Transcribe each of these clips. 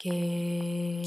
Gay.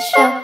Show.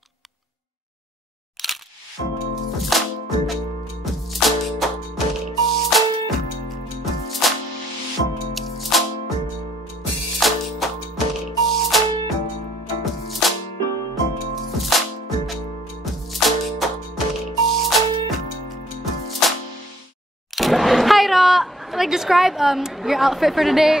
Like, describe um your outfit for today.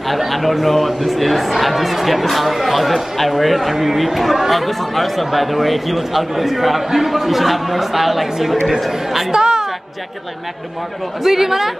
I, I don't know what this is. I just get this out of the closet. I wear it every week. Oh, this is Arsa, by the way. He looks ugly as crap. You should have more style like me. Look at this. I need Stop. track jacket like Mac DeMarco. Beli di mana?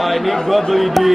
Uh, ini gue beli di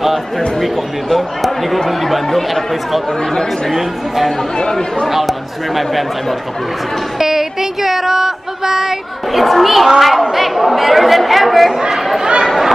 uh, third week waktu itu. Ini gue beli di Bandung at a place called Arena Studios. And I don't know, just wearing my Vans I bought a couple weeks ago. Hey, thank you, Ero. Bye bye. It's me. I'm back better than ever.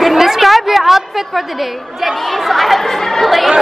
Good morning. Describe your outfit for today. Jadi, so I have this plain,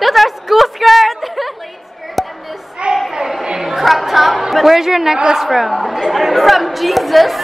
That's our school skirt. skirt and this crop top. But Where's your necklace from? from Jesus.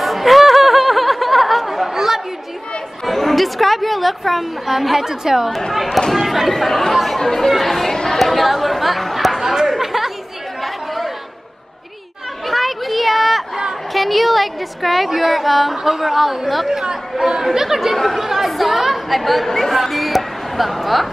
Love you, Jesus. Describe your look from um, head to toe. Hi, Kia. Can you like describe your um, overall look? Udah kerjain bubur aja. I bought this di Bangkok.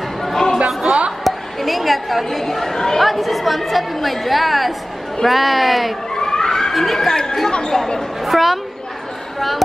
Bangkok. Ini nggak tahu jadi. Oh, this is one set with my dress. Right. Ini cardigan. From? From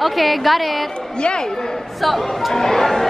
Okay, got it. Yay. So,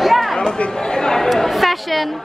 yeah. Fashion.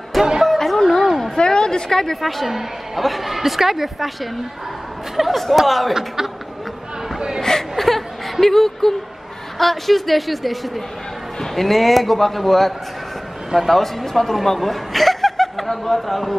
I don't know. Farrell, describe your fashion. Apa? Describe your fashion. Sekolah, Wek. Dihukum. Uh, shoes there, shoes there, shoes there. Ini gue pakai buat nggak tahu sih ini sepatu rumah gue. Karena gue terlalu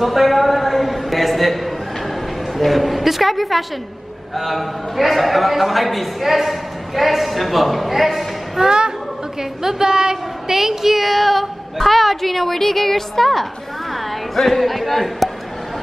sotoy lagi. SD. Describe your fashion. Um, sama, sama Hypebeast. Yes, yes. Simple. Ah, okay. Bye bye. Thank you. Hi, Audrina. Where do you get your stuff? Hi. Hey, I got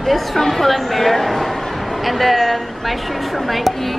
this from Pull and Bear, and then my shoes from Nike,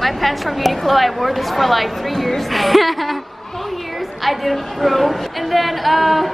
my pants from Uniqlo. I wore this for like three years now. Whole years I didn't grow, and then uh,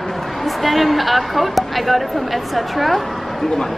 this denim uh, coat I got it from etc.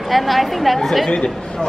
And I think that's it. So,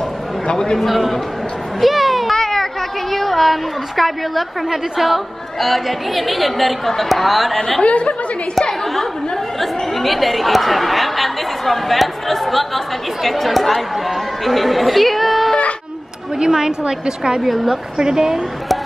Yay! Hi, Erica. Can you um, describe your look from head to toe? Eh, jadi ini jadi dari Cotton On, and then oh iya, bahasa Indonesia ya, gue bener. terus ini dari H&M, and this is from Vans, terus gua kaos kaki Skechers aja. Cute. Would you mind to like describe your look for today?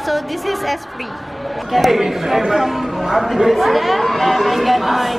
so this is Esprit. I got my shirt from the Guzda, and I got my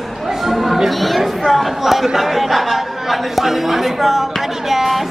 jeans from Pull&Bear, I got my shoes from Adidas.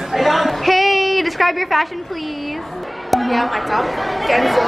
Hey, describe your fashion, please. Yeah, my top, Kenzo.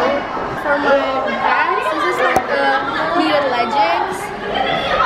For my pants, this is like the knitted leggings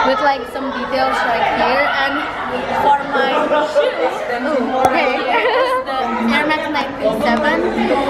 with like some details right here. And for my shoes, oh, okay, the Air Max 97.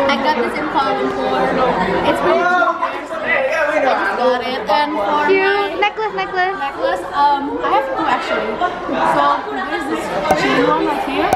I got this in Kuala Lumpur. It's pretty cute. I just got it. And for Cute. Necklace, necklace. necklace, um, I have two actually. So there's this chain one right here.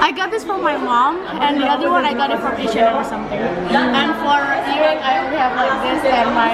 I got this from my mom, and the other one I got it from H&M or something. And for earring, I only have like this and my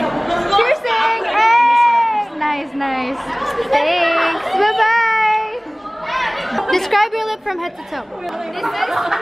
Piercing. Hey. Nice, nice. Thanks. Bye bye. Describe your look from head to toe. This is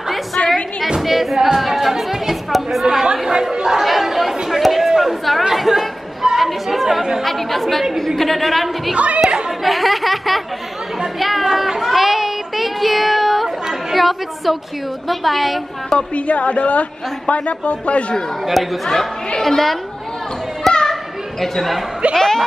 this shirt and this uh, jumpsuit is from Style, and this shirt is from Zara, I think. And this is from Adidas, but kedodoran jadi. Oh iya. yeah. Hey, thank you. Your outfit's so cute. Bye bye. Topinya adalah Pineapple Pleasure. Very good step. And then. H&M. Hey.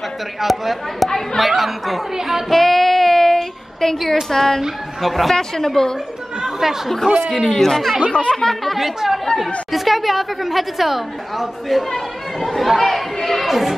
Factory outlet. My uncle. hey. Thank you, your son. No problem. Fashionable. Fashion. Look how skinny he is. Look how skinny. Bitch. Describe your outfit from head to toe. outfit.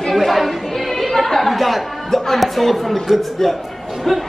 We got the untold from the good step.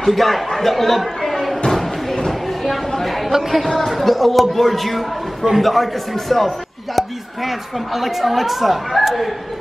We got the Allah, Okay. the Allah Borju from the artist himself. We got these pants from Alex Alexa.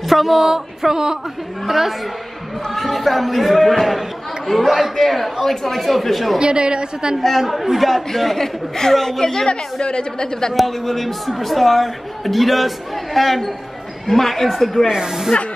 Promo, promo. Terus? My family's brand. Right there, Alex Alexa official. Ya udah, udah, cepetan. And we got the Pharrell Ya udah, udah, kayak Williams, udah, udah, cepetan, cepetan. Pharrell Williams superstar, Adidas, and my Instagram.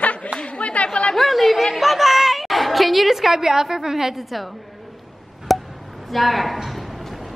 Wait, typo lagi. We're leaving. Bye bye. Can you describe your outfit from head to toe? Zara.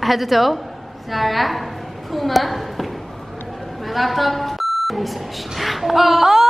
Head to toe? Zara. Puma. My laptop. Research. Oh! I look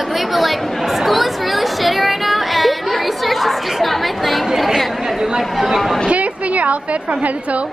ugly, but like school is really shitty right now, and research is just not my thing. Can you explain your outfit from head to toe?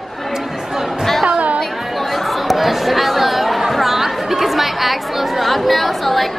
I Hello. love Pink Floyd so much. I love rock because my ex loves rock now. So like,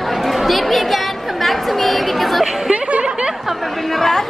date me again, come back to me because of Sampai beneran.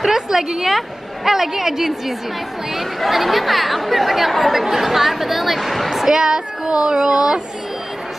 Terus leggingnya? Eh legging eh, jeans jeans jeans. my plane. Tadinya kayak aku pengen pakai overback gitu kan, but then like, Yeah, school rules.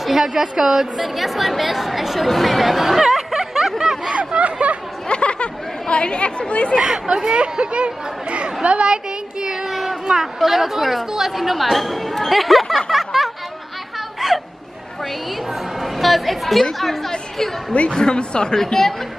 We have dress codes. but guess what, bitch? I showed you my belly. Wah ini eksplisit. Okay, okay. Bye bye, thank you. Mwah, a little twirl. as Indomaret. Um, I have braids because it's cute. Arsa, it's cute. I'm sorry. And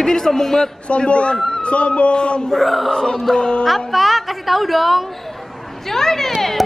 Ini sombong banget. Sombong, sombong, sombong. Apa? Kasih tahu dong. Jordan,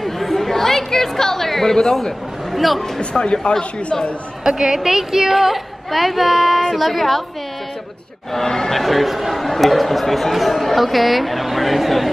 Lakers colors. Boleh gue tahu nggak? No. It's not your our shoe size. Okay, thank you. Bye bye. Love your outfit. Um, my first Places Plus Faces, Okay. and I'm wearing some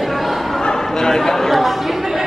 Jordan Converse,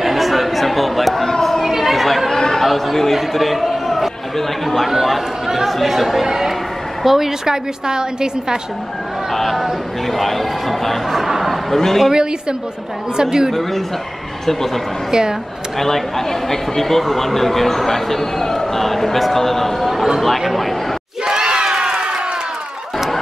and just a simple black jeans. Because like, I was really lazy today. I've been liking black a lot because it's really simple. What would you describe your style and taste in fashion? Uh, really wild sometimes, but really, Or really simple sometimes. And subdued. but really si- simple sometimes. Yeah. I like, I, like for people who want to get into fashion, uh, the best colors are, are black and white. Yeah!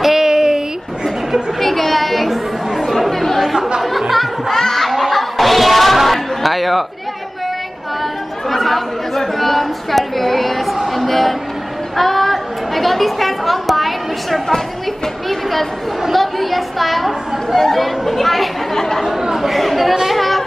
Hey. Hey guys. Ayo. Today I'm wearing um, my top is from Stradivarius, and then uh, I got these pants online, which surprisingly fit me because love you yes style. And then I and then I have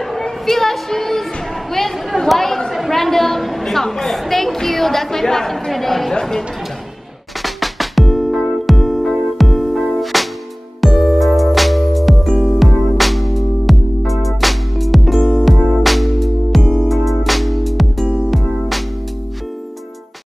Fila shoes with white random socks. Thank you. That's my fashion for today.